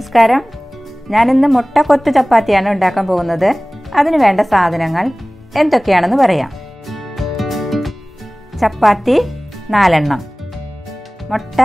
നമസ്കാരം. ഞാനിന്ന് മുട്ട കൊത്ത് ചപ്പാത്തിയാണ് ഉണ്ടാക്കാൻ പോകുന്നത്. അതിന് വേണ്ട സാധനങ്ങൾ എന്തൊക്കെയാണെന്ന് പറയാം. ചപ്പാത്തി നാലെണ്ണം. മുട്ട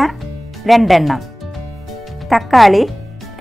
രണ്ടെണ്ണം. തക്കാളി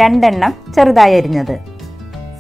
രണ്ടെണ്ണം ചെറുതായി അരിഞ്ഞത്.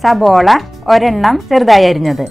സബോള ഒരെണ്ണം ചെറുതായി അരിഞ്ഞത്.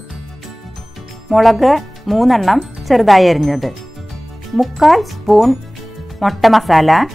മുളക് മൂന്നെണ്ണം ചെറുതായി അരിഞ്ഞത്. മുക്കാൽ സ്പൂൺ മുട്ട മസാല.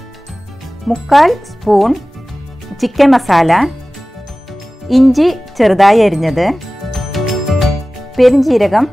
മുക്കാൽ സ്പൂൺ ചിക്കൻ മസാല ഇഞ്ചി ചെറുതായി അരിഞ്ഞത് പെരിഞ്ജീരകം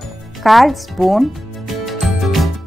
കാൽ സ്പൂൺ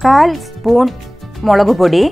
കാൽ സ്പൂൺ മുളക് പൊടി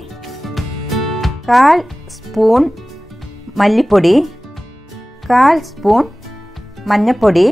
കാൽ സ്പൂൺ മല്ലിപ്പൊടി കാൽ സ്പൂൺ മഞ്ഞൾപ്പൊടി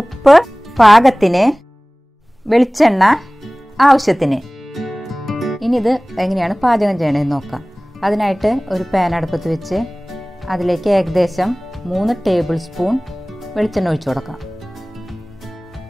ഉപ്പ് പാകത്തിന് വെളിച്ചെണ്ണ ആവശ്യത്തിന്. ഇനി ഇത് എങ്ങനെയാണ് പാചകം ചെയ്യണമെന്ന് നോക്കാം. അതിനായിട്ട് ഒരു പാൻ അടുപ്പത്ത് വെച്ച് അതിലേക്ക് ഏകദേശം മൂന്ന് ടേബിൾ സ്പൂൺ വെളിച്ചെണ്ണ ഒഴിച്ചു കൊടുക്കാം.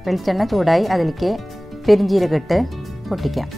വെളിച്ചെണ്ണ ചൂടായി അതിലേക്ക് പെരിഞ്ചീരകം ഇട്ട് പൊട്ടിക്കാം.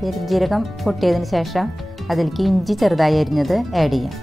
പെരിഞ്ചീരകം പൊട്ടിയതിന് ശേഷം അതിലേക്ക് ഇഞ്ചി ചെറുതായി അരിഞ്ഞത് ആഡ് ചെയ്യാം.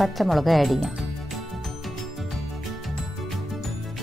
പച്ചമുളക് ആഡ് ചെയ്യാം.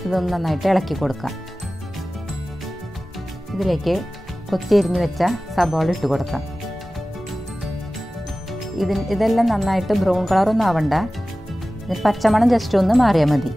ഇതൊന്ന് നന്നായിട്ട് ഇളക്കി കൊടുക്കാം. ഇതിലേക്ക് കൊത്തിയരിഞ്ഞ് വെച്ച സബോള ഇട്ട് കൊടുക്കാം. ഇതിന് ഇതെല്ലാം നന്നായിട്ട് ബ്രൗൺ കളറൊന്നും ആവണ്ട. പച്ചമണം ജസ്റ്റ് ഒന്ന് മാറിയാൽ മതി.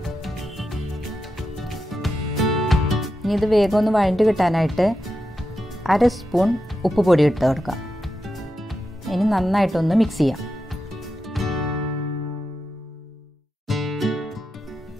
ഇനി ഇത് വേഗം ഒന്ന് വഴണ്ട് കിട്ടാനായിട്ട് അര സ്പൂൺ ഉപ്പ് പൊടി ഇട്ട് കൊടുക്കാം. ഇനി നന്നായിട്ടൊന്ന് മിക്സ് ചെയ്യാം.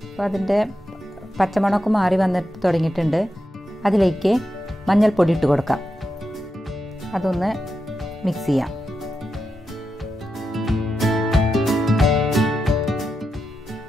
അപ്പോൾ അതിന്റെ പച്ചമണമൊക്കെ മാറി വന്നിട്ട് തുടങ്ങിയിട്ടുണ്ട്. അതിലേക്ക് മഞ്ഞൾപ്പൊടി ഇട്ട് കൊടുക്കാം. അതൊന്ന് മിക്സ് ചെയ്യാം.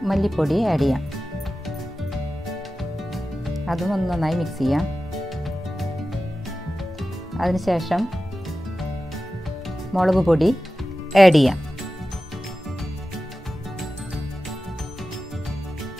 മല്ലിപ്പൊടി ആഡ് ചെയ്യാം. അതും ഒന്ന് നന്നായി മിക്സ് ചെയ്യാം. അതിനുശേഷം മുളക് പൊടി ആഡ് ചെയ്യാം.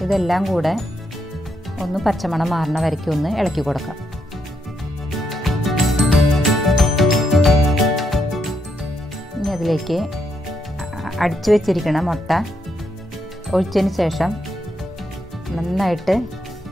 ഇതെല്ലാം കൂടെ ഒന്ന് പച്ചമണം മാറണ വരയ്ക്ക് ഒന്ന് ഇളക്കി കൊടുക്കാം. അതിലേക്ക് അടിച്ചു വെച്ചിരിക്കണ മുട്ട ഒഴിച്ചതിന് ശേഷം നന്നായിട്ട്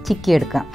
ചിക്കിയെടുക്കാം.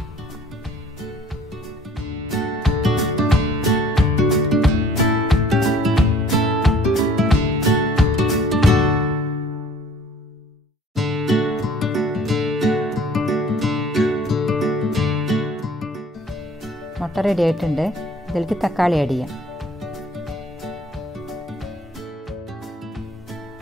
മുട്ട റെഡി ആയിട്ടുണ്ട്. ഇതിലേക്ക് തക്കാളി ആഡ് ചെയ്യാം.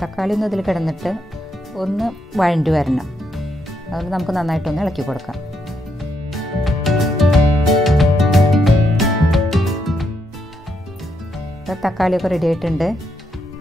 തക്കാളി ഒന്ന് ഇതിൽ കിടന്നിട്ട് ഒന്ന് വഴണ്ടി വരണം. അതുകൊണ്ട് നമുക്ക് നന്നായിട്ടൊന്ന് ഇളക്കി കൊടുക്കാം. ഇപ്പോൾ തക്കാളിയൊക്കെ റെഡി ആയിട്ടുണ്ട്.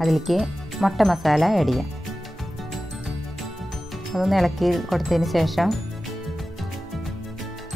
അതിലേക്ക് മുട്ട മസാല ആഡ് ചെയ്യാം. അതൊന്ന് ഇളക്കി കൊടുത്തതിന് ശേഷം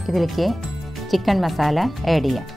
ഇതിലേക്ക് ചിക്കൻ മസാല ആഡ് ചെയ്യാം.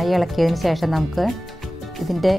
നന്നായി ഇളക്കിയതിന് ശേഷം നമുക്ക് ഇതിന്റെ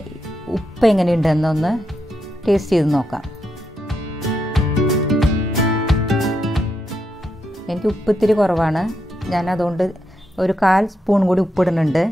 ഉപ്പ് എങ്ങനെയുണ്ടെന്നൊന്ന് ടേസ്റ്റ് ചെയ്ത് നോക്കാം. എനിക്ക് ഉപ്പ് ഇത്തിരി കുറവാണ്. ഞാൻ അതുകൊണ്ട് ഒരു കാൽ സ്പൂൺ കൂടി ഉപ്പിടുന്നുണ്ട്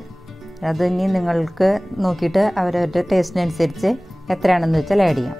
അത് ഇനി നിങ്ങൾക്ക് നോക്കിയിട്ട് അവരവരുടെ ടേസ്റ്റിനനുസരിച്ച് എത്രയാണെന്ന് വെച്ചാൽ ആഡ് ചെയ്യാം.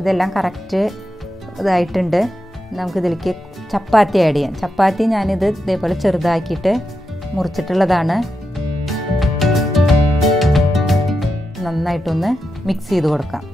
ഇതെല്ലാം കറക്റ്റ് ഇതായിട്ടുണ്ട്. നമുക്കിതിലേക്ക് ചപ്പാത്തി ആഡ് ചെയ്യാം. ചപ്പാത്തി ഞാനിത് ഇതേപോലെ ചെറുതാക്കിയിട്ട് മുറിച്ചിട്ടുള്ളതാണ്. നന്നായിട്ടൊന്ന് മിക്സ് ചെയ്ത് കൊടുക്കാം.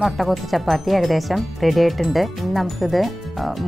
മുട്ട കൊത്തി ചപ്പാത്തി ഏകദേശം റെഡി ആയിട്ടുണ്ട്. ഇനി നമുക്കിത്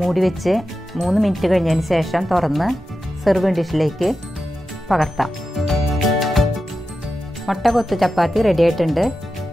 മൂടി വെച്ച് മൂന്ന് മിനിറ്റ് കഴിഞ്ഞതിന് ശേഷം തുറന്ന് സെർവിങ് ഡിഷിലേക്ക് പകർത്താം. മുട്ട കൊത്ത് ചപ്പാത്തി റെഡി ആയിട്ടുണ്ട്.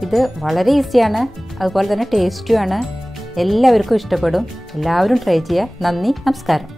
ഇത് വളരെ ഈസിയാണ് അതുപോലെ തന്നെ ടേസ്റ്റുമാണ്. എല്ലാവർക്കും ഇഷ്ടപ്പെടും. എല്ലാവരും ട്രൈ ചെയ്യുക. നന്ദി നമസ്കാരം.